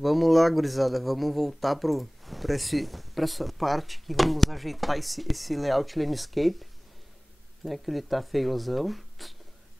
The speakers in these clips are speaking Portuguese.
Vamos lá, gurizada. Vamos voltar pro, esse, essa parte que vamos ajeitar esse, esse layout landscape. Né, que ele tá feiosão.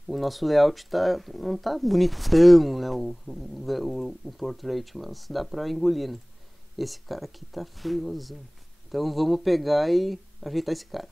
O nosso layout tá, não tá bonitão, né? O, o, o portrait, mas dá pra engolir, né? Esse cara aqui tá feiosão. Então vamos pegar e ajeitar esse cara.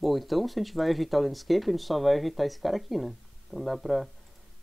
Bom, então se a gente vai ajeitar o landscape, a gente só vai ajeitar esse cara aqui, né? Então dá pra...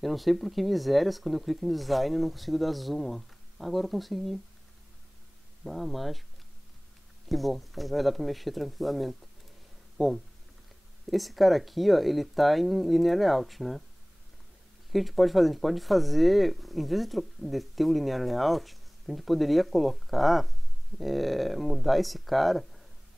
Eu não sei por que misérias, quando eu clico em design eu não consigo dar zoom, ó. Agora eu consegui. Ah, mágico. Que bom, aí vai dar pra mexer tranquilamente. Bom, esse cara aqui, ó, ele tá em linear layout, né? O que a gente pode fazer? A gente pode fazer, em vez de, de ter o linear layout, a gente poderia colocar, é, mudar esse cara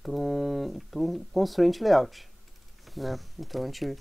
para um, um constraint layout. Né? Então a gente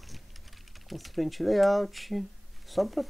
constraint layout, só para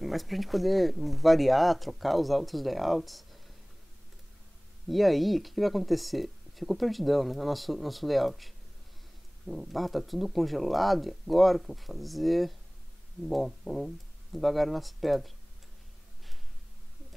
mais para a gente poder variar, trocar os outros layouts. E aí, o que, que, vai acontecer? Ficou perdidão, né? O nosso, nosso layout. Ah, tá tudo congelado, e agora o que eu vou fazer? Bom, vamos devagar nas pedras.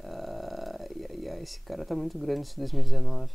Ai, ai, ai, esse cara tá muito grande esse 2019.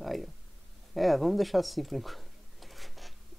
Aí, ó. É, vamos deixar assim por enquanto.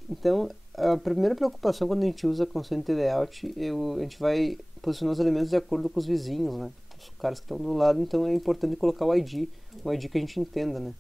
Então, a primeira preocupação quando a gente usa constraint layout, eu, a gente vai posicionar os elementos de acordo com os vizinhos, né? Os caras que estão do lado, então é importante colocar o ID, o ID que a gente entenda, né?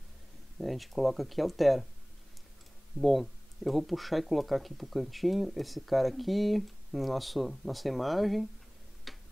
A gente coloca aqui altera. Bom, eu vou puxar e colocar aqui pro cantinho esse cara aqui, no nosso nossa imagem,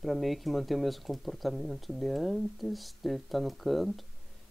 para meio que manter o mesmo comportamento de antes, ele tá no canto.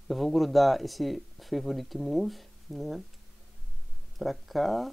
Eu vou grudar esse favorite move né? Pra cá.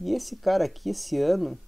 E esse cara aqui, esse ano,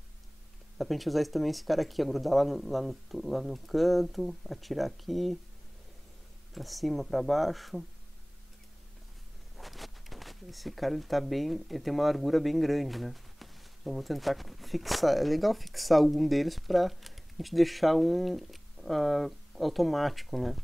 dá pra gente usar também esse cara aqui, a grudar lá no, lá no, lá no canto, atirar aqui, pra cima, pra baixo. Esse cara ele tá bem, ele tem uma largura bem grande, né? Vamos tentar fixar, é legal fixar algum deles pra gente deixar um uh, automático, né?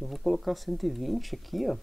Eu vou colocar 120 aqui, ó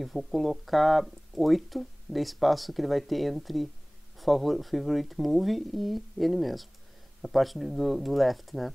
e vou colocar 8 de espaço que ele vai ter entre favorite movie e ele mesmo, a parte do, do left, né?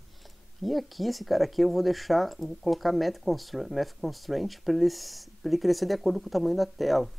E aqui, esse cara aqui, eu vou deixar, vou colocar Math Constraint, math constraint para ele, ele crescer de acordo com o tamanho da tela.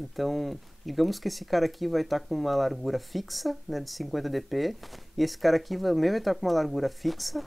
Então, digamos que esse cara aqui vai estar tá com uma largura fixa, né, de 50 dp, e esse cara aqui também vai estar tá com uma largura fixa,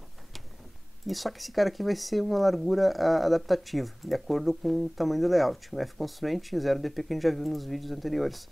e só que esse cara aqui vai ser uma largura a, adaptativa, de acordo com o tamanho do layout. O F-Constraint 0dp que a gente já viu nos vídeos anteriores.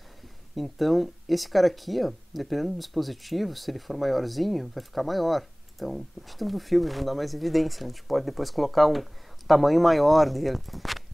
Então, esse cara aqui, ó, dependendo do dispositivo, se ele for maiorzinho, vai ficar maior. Então, o título do filme não dá mais evidência. A gente pode depois colocar um tamanho maior dele.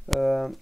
Uh,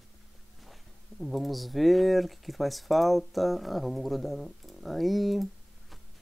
vamos ver o que, que faz falta. Ah, vamos grudar aí.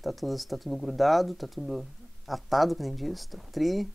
Tá tudo, tá tudo grudado, tá tudo atado, que nem diz. Tá tri.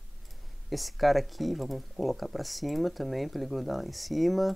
Esse cara aqui, vamos colocar para cima também, para ele grudar lá em cima.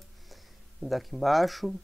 Grudar aqui embaixo.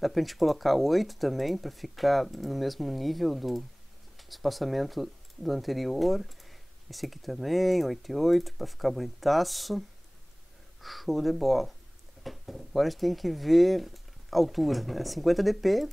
Dá pra gente colocar 8 também, para ficar no mesmo nível do espaçamento do anterior. Esse aqui também, 8 e 8, para ficar bonitaço. Show de bola. Agora a gente tem que ver a altura, né? 50 dp.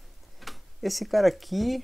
Esse cara aqui,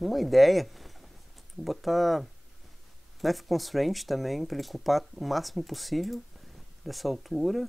uma ideia, vou botar Knife Constraint também, para ele ocupar o máximo possível dessa altura.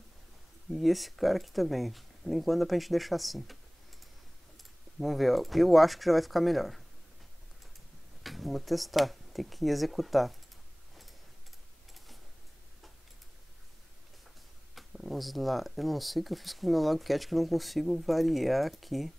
E esse cara aqui também. Por enquanto dá pra gente deixar assim. Vamos ver, ó. eu acho que já vai ficar melhor. Vamos testar, tem que executar. Vamos lá, eu não sei o que eu fiz com o meu logcat que eu não consigo variar aqui.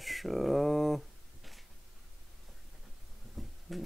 Show.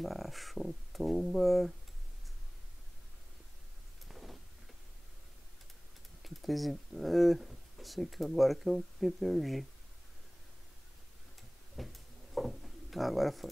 Baixo tuba. Aqui tá exib... ah, sei que agora que eu me perdi. Ah, agora foi.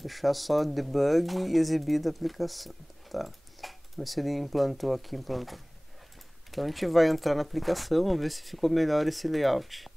Deixar só debug e exibir da aplicação. Tá. Ver se ele implantou aqui, implantou. Então a gente vai entrar na aplicação, vamos ver se ficou melhor esse layout.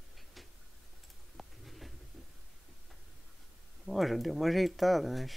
Ó, já deu uma ajeitada, né?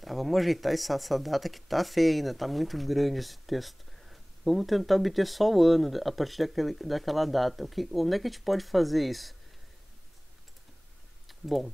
Tá, vamos ajeitar essa, essa data que tá feia ainda, tá muito grande esse texto. Vamos tentar obter só o ano a partir daquele, daquela data. O que, onde é que a gente pode fazer isso? Bom,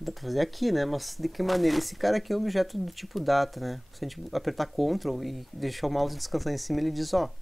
Dá pra fazer aqui, né? Mas de que maneira? Esse cara aqui é um objeto do tipo data, né? Se a gente apertar Ctrl e deixar o mouse descansar em cima, ele diz, ó,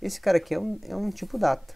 esse cara aqui é um, é um tipo data.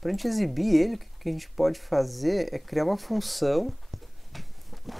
Para gente exibir ele, o que a gente pode fazer é criar uma função.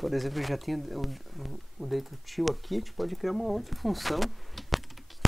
Por exemplo, já tem o, o, aqui, a gente pode criar uma outra função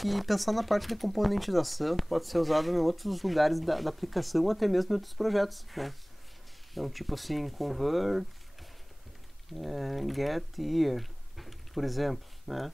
que pensar na parte de componentização, que pode ser usada em outros lugares da, da aplicação ou até mesmo em outros projetos. Né? Então, tipo assim, convert é, get year, por exemplo. Né?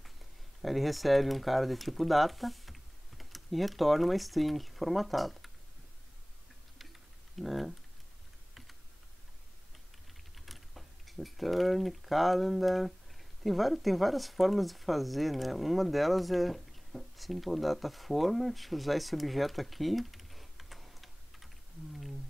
Ele recebe um cara de tipo data e retorna uma string formatada. Né? Return, calendar. Tem, vários, tem várias formas de fazer, né? Uma delas é simple data format, usar esse objeto aqui.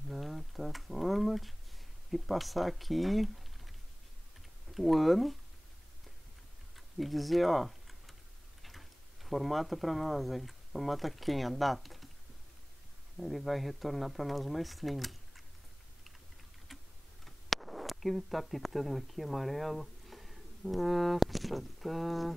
Data format e passar aqui o ano e dizer, ó, formata para nós aí. Formata quem? A data. Ele vai retornar para nós uma string. Que ele está pitando aqui, amarelo? Ah, tá, tá.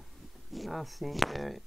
ah sim. É.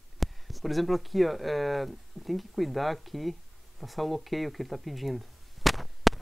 Por exemplo, aqui, ó, é, tem que cuidar aqui, passar o bloqueio que ele está pedindo.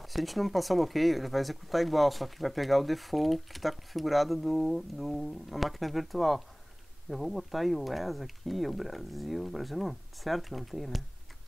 Se a gente não passar o bloqueio, ele vai executar igual, só que vai pegar o default que está configurado do, do, na máquina virtual. Eu vou botar US aqui, o Brasil. O Brasil não, certo que não tem, né?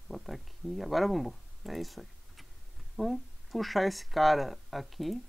Vou botar aqui. Agora bombou. É isso aí. Vamos puxar esse cara aqui.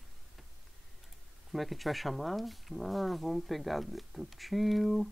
Como é que a gente vai chamar? Ah, vamos pegar o tio.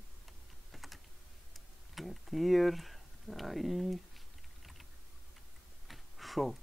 Getir. Aí. Show.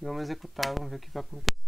Vamos executar, vamos ver o que vai acontecer.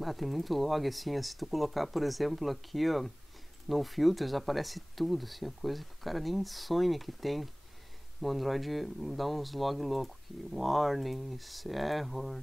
Ah, tem muito log assim, se tu colocar, por exemplo, aqui, ó, no filters, aparece tudo, assim, coisa que o cara nem sonha que tem. O Android dá uns log louco aqui, warnings, error.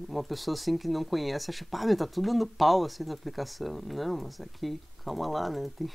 Uma pessoa assim que não conhece acha, pá, meu, tá tudo dando pau assim na aplicação. Não, mas aqui, calma lá, né? Tem...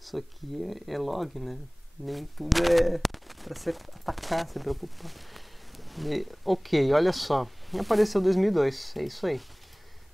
Isso aqui é, é log, né? Nem tudo é para se atacar, se preocupar. E, ok, olha só. Apareceu 2002, é isso aí.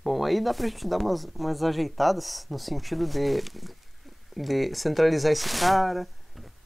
Bom, aí dá pra gente dar umas, umas ajeitadas no sentido de, de centralizar esse cara,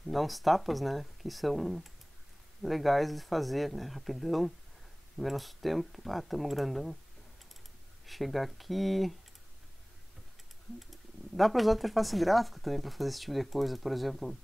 dar uns tapas, né? Que são legais de fazer, né? Rapidão, ver nosso tempo. Ah, tamo grandão. Chegar aqui. Dá pra usar a interface gráfica também para fazer esse tipo de coisa, por exemplo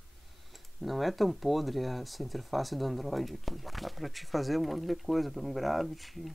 não é tão podre essa interface do Android aqui. Dá pra te fazer um monte de coisa, pelo Gravity,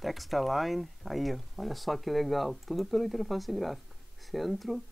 Text Align, aí ó, olha só que legal, tudo pela interface gráfica. Centro,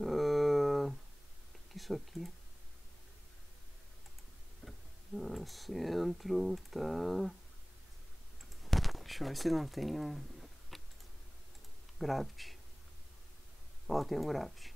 uh, que, que é isso aqui? Uh, centro, tá. Deixa eu ver se não tem um Gravity. Ó, tem um Gravity.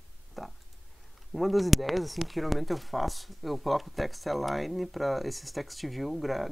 Uma das ideias assim que geralmente eu faço, eu coloco o text align para esses text view, gra,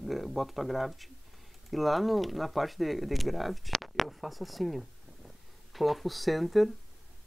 gra, boto para gravity e lá no, na parte de, de gravity eu faço assim, ó. coloco o center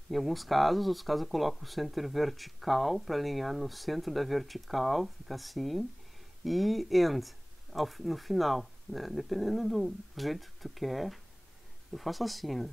em alguns casos, outros casos eu coloco o center vertical para alinhar no centro da vertical, fica assim, e end ao, no final, né? dependendo do jeito que tu quer, eu faço assim, né?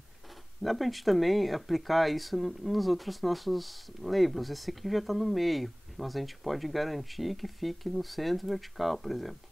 Dá para a gente também aplicar isso nos outros nossos labels. Esse aqui já está no meio, mas a gente pode garantir que fique no centro vertical, por exemplo.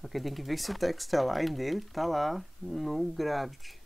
Só que tem que ver se o text align dele está lá no Gravity.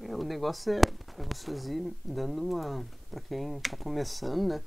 É, o negócio é, é vocês ir dando uma, para quem está começando, né,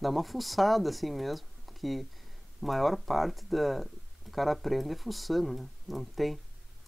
dar uma fuçada assim mesmo, que maior parte da o cara aprende é fuçando, né? Não tem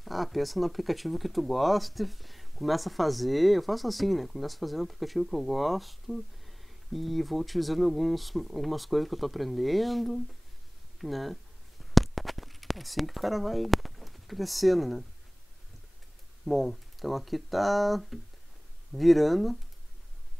ah, pensa no aplicativo que tu gosta, começa a fazer. Eu faço assim, né? Começo a fazer um aplicativo que eu gosto e vou utilizando alguns, algumas coisas que eu tô aprendendo, né? É assim que o cara vai crescendo, né? Bom, então aqui tá virando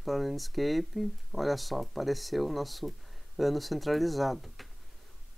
para o landscape. Olha só, apareceu o nosso ano centralizado.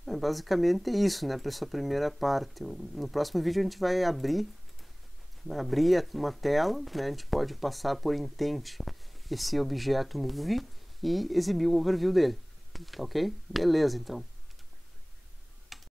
É basicamente isso, né, para essa primeira parte. No próximo vídeo a gente vai abrir, vai abrir uma tela, né, a gente pode passar por intent esse objeto movie e exibir o overview dele, tá ok? Beleza, então.